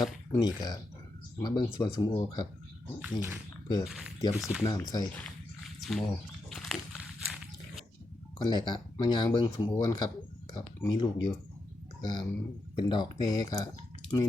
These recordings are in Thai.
ครับนี่ก็มาเบิ่งส่วนสมโอครับนี่เพื่อเตรียมสุดน้ำใส่สมโอก่อนแรกอะมายางเบิ่งสมโอกันครับครับ มีลูกอยู่เป็นดอกเตก็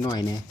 น้อยๆเนี่ย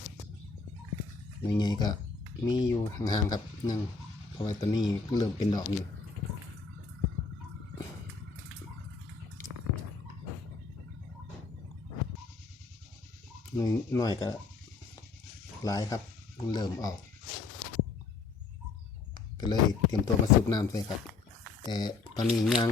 หน่วยใหญ่ก็มีอยู่ห่างๆครับยังเพราะว่าตอนนี้เริ่มเป็นดอกอยู่หน่อยหน่อยก็ หลายครับเริ่มออก ก็เลยเตรียมตัวมาสูบน้ำใส่ครับ แต่ตอนนี้ยัง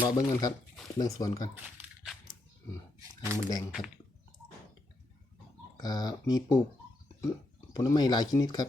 รอเบิ้งกันครับเรื่องสวนก่อนอืมหางมดแดงครับก็มีปลูกผลไม้หลายชนิดครับ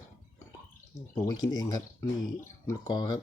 ปลูกไว้กินเองครับ นี่มะละกอครับ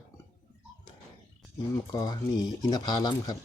นี่มะละกอนี่อินทผลัมครับ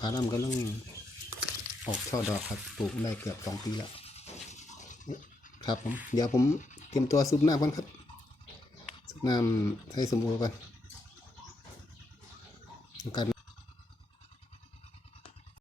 ผาลัมก็ต้องออกช่อดอกครับปลูกได้เกือบสองปีแล้ว ครับผมเดี๋ยวผมเตรียมตัวซุปน้ำก่อนครับซุปน้ำให้สมบูรณ์ก่อนแล้วกัน